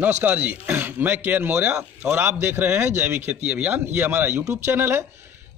नमस्कार जी। मैं के एन मौर्य और आप देख रहे हैं जैविक खेती अभियान। ये हमारा यूट्यूब चैनल है।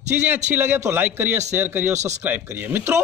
चीज़ें अच्छी लगे तो लाइक करिए शेयर करिए और सब्सक्राइब करिए। मित्रों,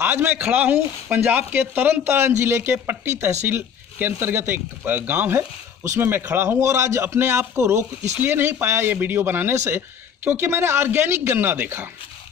आज मैं खड़ा हूँ पंजाब के तरन तारण ज़िले के पट्टी तहसील के अंतर्गत एक गाँव है। उसमें मैं खड़ा हूँ और आज अपने आप को रोक इसलिए नहीं पाया ये वीडियो बनाने से क्योंकि मैंने ऑर्गेनिक गन्ना देखा।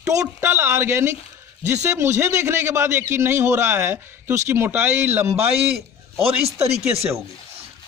टोटल ऑर्गेनिक, जिसे मुझे देखने के बाद यकीन नहीं हो रहा है कि उसकी मोटाई, लंबाई और इस तरीके से होगी।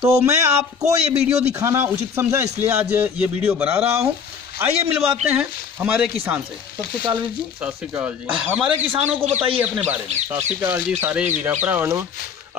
तो मैं आपको ये वीडियो दिखाना उचित समझा इसलिए आज ये वीडियो बना रहा हूँ आइए मिलवाते हैं हमारे किसान से सबसे ਕਾਲ ਵੀਰ ਜੀ ਸਤਿ ਸ਼੍ਰੀ ਅਕਾਲ ਜੀ हमारे किसानों को बताइए अपने बारे में ਸਤਿ ਸ਼੍ਰੀ ਅਕਾਲ ਜੀ ਸਾਰੇ ਵੀਰਾਂ ਭਰਾਵਾਂ ਨੂੰ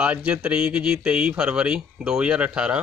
ਅੱਜ ਤਰੀਕ ਜੀ 23 ਫਰਵਰੀ 2018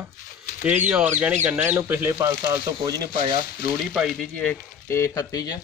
ਇਹ ਜੀ ਆਰਗੈਨਿਕ ਗੰਨਾ ਇਹਨੂੰ ਪਿਛਲੇ 5 ਸਾਲ ਤੋਂ ਕੁਝ ਨਹੀਂ ਪਾਇਆ ਰੂੜੀ ਪਾਈ ਦੀ ਜੀ ਇਹ ਇਹ ਖੱਤੀ 'ਚ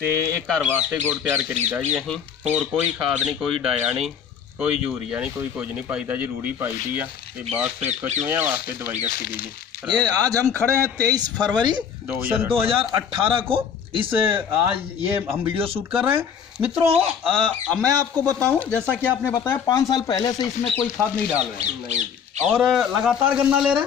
ਤੇ ਇਹ ਘਰ ਵਾਸਤੇ ਗੁੜ ਤਿਆਰ ਕਰੀਦਾ ਜੀ ਅਸੀਂ ਹੋਰ ਕੋਈ ਖਾਦ ਨਹੀਂ ਕੋਈ ਡਾਇਆ ਨਹੀਂ ਕੋਈ ਯੂਰੀਆ ਨਹੀਂ ਕੋਈ ਕੁਝ ਨਹੀਂ ਪਾਈਦਾ ਜੀ ਰੂੜੀ ਪਾਈ ਦੀ ਆ ਤੇ ਬਸ ਇੱਕ ਚੂਹਿਆਂ ਵਾਸਤੇ ਦਵਾਈ ਰੱਖੀ ਦੀ ਜੀ ये आज हम खड़े हैं तेईस फरवरी दो सन हजार 2018 को इस आज ये हम वीडियो शूट कर रहे हैं मित्रों अ, मैं आपको बताऊं जैसा कि आपने बताया पाँच साल पहले से इसमें कोई खाद नहीं डाल रहे हैं ਨਹੀਂ ਜੀ और लगातार गन्ना ले रहे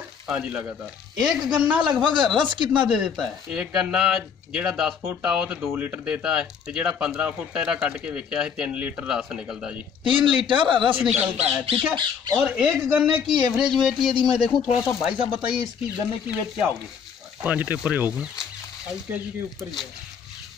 हैं ਹਾਂਜੀ ਲਗਾਤਾਰ एक गन्ना लगभग रस कितना दे देता है ਇਹ ਗੰਨਾ ਜਿਹੜਾ 10 ਫੁੱਟ ਆ ਉਹ ਤੇ 2 ਲੀਟਰ ਦੇਤਾ ਹੈ ਤੇ ਜਿਹੜਾ 15 ਫੁੱਟ ਹੈ ਇਹਦਾ ਕੱਢ ਕੇ ਵੇਖਿਆ ਹੈ 3 ਲੀਟਰ ਰਸ ਨਿਕਲਦਾ ਜੀ तीन लीटर रस निकलता है ठीक है और एक गन्ने की एवरेज वेट यदि मैं देखूं थोड़ा सा भाई साहब बताइए इसकी गन्ने की वेट क्या होगी पाँच ते ऊपर ही होगा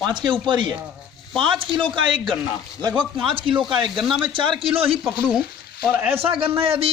पाँच के ऊपर ही है पाँच किलो का एक गन्ना लगभग पाँच किलो का एक गन्ना मैं चार किलो ही पकड़ूं और ऐसा गन्ना यदि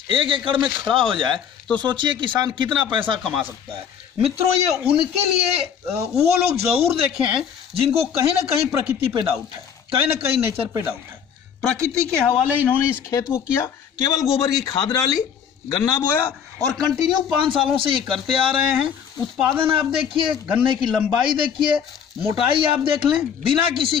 एक एकड़ में खड़ा हो जाए तो सोचिए किसान कितना पैसा कमा सकता है। मित्रों, ये उनके लिए वो लोग ज़रूर देखें जिनको कहीं ना कहीं प्रकृति पे डाउट है, कहीं ना कहीं नेचर पे डाउट है। प्रकृति के हवाले इन्होंने इस खेत को किया, केवल गोबर की खाद डाली, गन्ना बोया और कंटिन्यू पाँच सालों से ये करते आ रहे हैं। उत्पादन आप देखिए, गन्ने की लंबाई देखिए, मोटाई आप देख लें, बिना किसी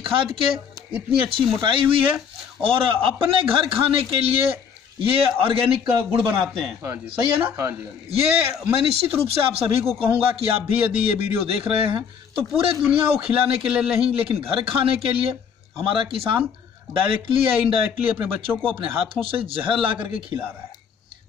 खाद के इतनी अच्छी मोटाई हुई है। और अपने घर खाने के लिए ये ऑर्गेनिक का गुड़ बनाते हैं। हाँ जी। सही है ना? हाँ जी हाँ जी। ये मैं निश्चित रूप से आप सभी को कहूँगा कि आप भी यदि ये वीडियो देख रहे हैं तो पूरे दुनिया को खिलाने के लिए नहीं लेकिन घर खाने के लिए हमारा किसान डायरेक्टली या इनडायरेक्टली अपने बच्चों को अपने हाथों से जहर ला करके खिला रहा है।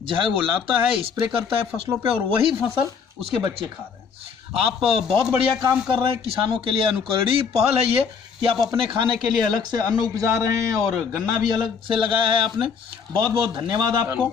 जहर वो लाता है स्प्रे करता है फ़सलों पे और वही फ़सल उसके बच्चे खा रहे हैं। आप बहुत बढ़िया काम कर रहे हैं किसानों के लिए अनुकरणीय पहल है ये कि आप अपने खाने के लिए अलग से अन्न उपजा रहे हैं और गन्ना भी अलग से लगाया है आपने। बहुत बहुत धन्यवाद आपको।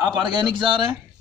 आप ऑर्गेनिक जा रहे हैं।